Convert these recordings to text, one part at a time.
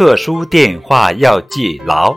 特殊电话要记牢。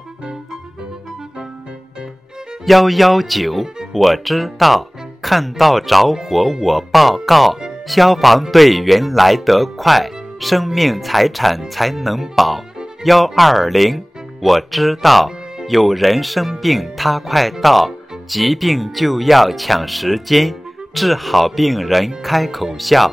幺幺九，我知道，看到着火我报告，消防队员来得快，生命财产才能保。幺二零，我知道，有人生病他快到，疾病就要抢时间，治好病人开口笑。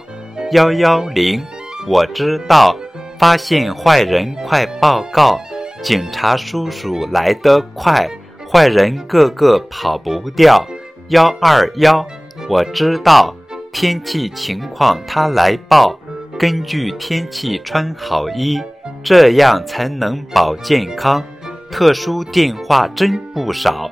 幺幺零，我知道，发现坏人快报告，警察叔叔来得快。坏人个个跑不掉。幺二幺，我知道天气情况，他来报。根据天气穿好衣，这样才能保健康。特殊电话真不少，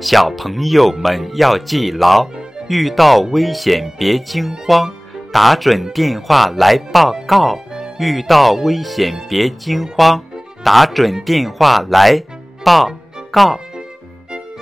小朋友们要记牢。遇到危险别惊慌，打准电话来报告。遇到危险别惊慌，打准电话来报告。